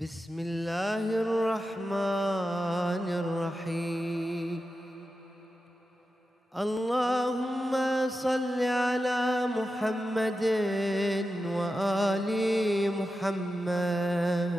بسم الله الرحمن الرحيم. اللهم صل على محمد وآل محمد.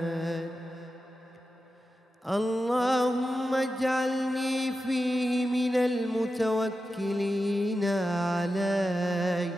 اللهم اجعلني فيه من المتوكلين عليك.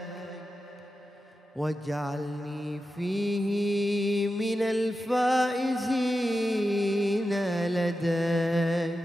واجعلني فيه من الفائزين لديك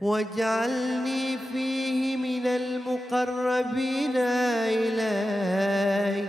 واجعلني فيه من المقربين إليك.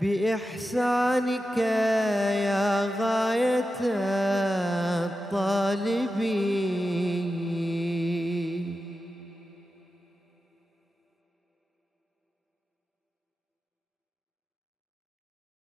بإحسانك يا غاية الطالبين.